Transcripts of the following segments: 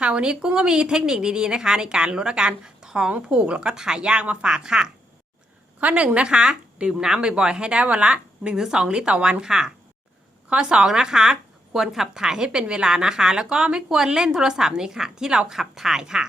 ค่ะวันนี้กุ้งก็มีเทคนิคดีๆนะคะ ในการลดอาการท้องผูกแล้วก็ถ่ายยากมาฝากค่ะ ข้อ1นะคะ ดื่มน้ำบ่อยๆ ให้ได้วันละ 1-2 ลิตรต่อวันค่ะ ข้อ 2 นะคะ ควรขับถ่ายให้เป็นเวลานะคะ แล้วก็ไม่ควรเล่นโทรศัพท์ในค่ะ ที่เราขับถ่ายค่ะ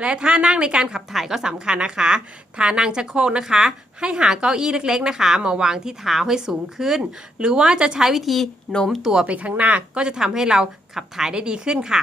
และท่านั่งในการขับถ่ายก็สำคัญนะคะท่านั่งชักโครกนะคะ ให้หาเก้าอี้เล็ก ๆนะคะ มาวางที่เท้าให้สูงขึ้น หรือว่าจะใช้วิธีโน้มตัวไปข้างหน้า ก็จะทำให้เราขับถ่ายได้ดีขึ้นค่ะ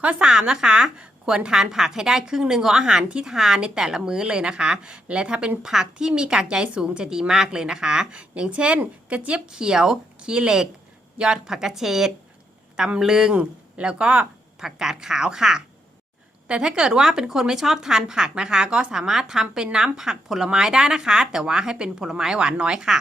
ข้อ 3 นะคะ ควรทานผักให้ได้ครึ่งหนึ่งของอาหารที่ทานในแต่ละมื้อเลยนะคะ และถ้าเป็นผักที่มีกากใยสูงจะดีมากเลยนะคะ อย่างเช่น กระเจี๊ยบเขียว ขี้เหล็ก ยอดผักกระเฉดตำลึง แล้วก็ผักกาดขาวค่ะ แต่ถ้าเกิดว่าเป็นคนไม่ชอบทานผักนะคะ ก็สามารถทำเป็นน้ำผักผลไม้ได้นะคะ แต่ว่าให้เป็นผลไม้หวานน้อยค่ะ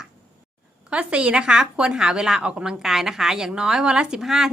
ข้อ 4 นะคะ ควรหาเวลาออกกำลังกายนะคะ อย่างน้อยวันละ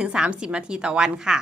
15-30 นาทีต่อวันค่ะ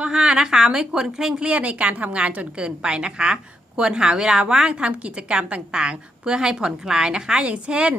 ข้อ 5 นะคะ ไม่ควรเคร่งเครียดในการทำงานจนเกินไปนะคะ ควรหาเวลาว่างทำกิจกรรมต่างๆ เพื่อให้ผ่อนคลายนะคะ อย่างเช่น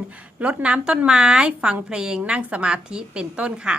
รดน้ำต้นไม้ ฟังเพลง นั่งสมาธิเป็นต้นค่ะ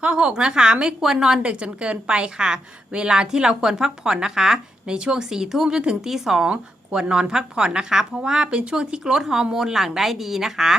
ข้อ 6 นะคะ ไม่ควรนอนดึกจนเกินไปค่ะ เวลาที่เราควรพักผ่อนนะคะ ในช่วง4ทุ่มจนถึงตีสองควรนอนพักผ่อนนะคะ เพราะว่าเป็นช่วงที่กรดฮอร์โมนหลั่งได้ดีนะคะ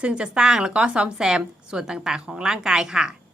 ซึ่งจะสร้างแล้วก็ซ่อมแซมส่วนต่างๆ ของร่างกายค่ะ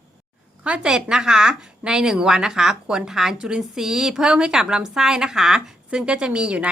ข้อ 7 นะคะ ใน 1 วันนะคะ ควรทานจุลินทรีย์เพิ่มให้กับลำไส้นะคะ ซึ่งก็จะมีอยู่ใน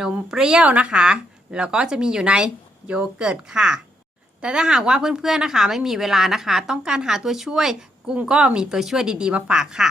นมเปรี้ยวนะคะ แล้วก็จะมีอยู่ในโยเกิร์ตค่ะ แต่ถ้าหากว่าเพื่อนๆนะคะ ไม่มีเวลานะคะ ต้องการหาตัวช่วย กุ้งก็มีตัวช่วยดีๆมาฝากค่ะ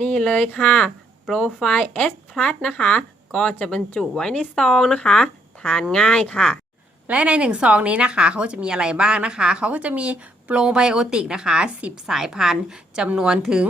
นี่เลยค่ะโปรไฟล์ S Plus นะคะ ก็จะบรรจุไว้ในซองนะคะ ทานง่ายค่ะ และในหนึ่งซองนี้นะคะเขาจะมีอะไรบ้างนะคะ เขาก็จะมีโปรไบโอติกนะคะ 10 สายพันธุ์จำนวนถึง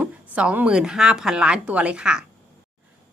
25,000 ล้านตัวเลยค่ะ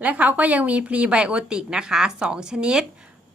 และเขาก็ยังมีพรีไบโอติกนะคะ 2 ชนิด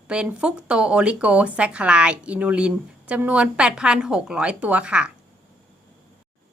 เป็นฟุกโตโอลิโกแซคคลายอินูลินจำนวน 8,600 ตัวค่ะ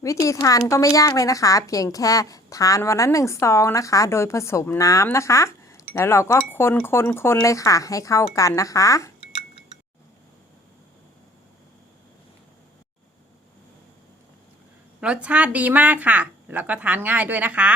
วิธีทานก็ไม่ยากเลยนะคะ เพียงแค่ทานวันละหนึ่งซองนะคะ โดยผสมน้ำนะคะ แล้วเราก็คนคนคนเลยค่ะ ให้เข้ากันนะคะ รสชาติดีมากค่ะ แล้วก็ทานง่ายด้วยนะคะ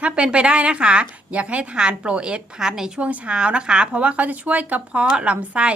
ถ้าเป็นไปได้นะคะ อยากให้ทานโปรเอสพัทในช่วงเช้านะคะ เพราะว่าเขาจะช่วยกระเพาะลำไส้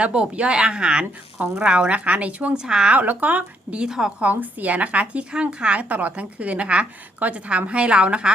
ระบบย่อยอาหารของเรานะคะ ในช่วงเช้าแล้วก็ดีทอกของเสียนะคะ ที่ข้างค้างตลอดทั้งคืนนะคะ ก็จะทำให้เรานะคะ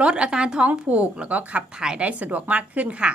ลดอาการท้องผูกแล้วก็ขับถ่ายได้สะดวกมากขึ้นค่ะ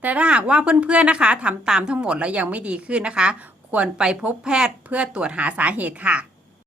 แต่ถ้าหากว่าเพื่อนๆนะคะทำตามทั้งหมดแล้วยังไม่ดีขึ้นนะคะ ควรไปพบแพทย์เพื่อตรวจหาสาเหตุค่ะ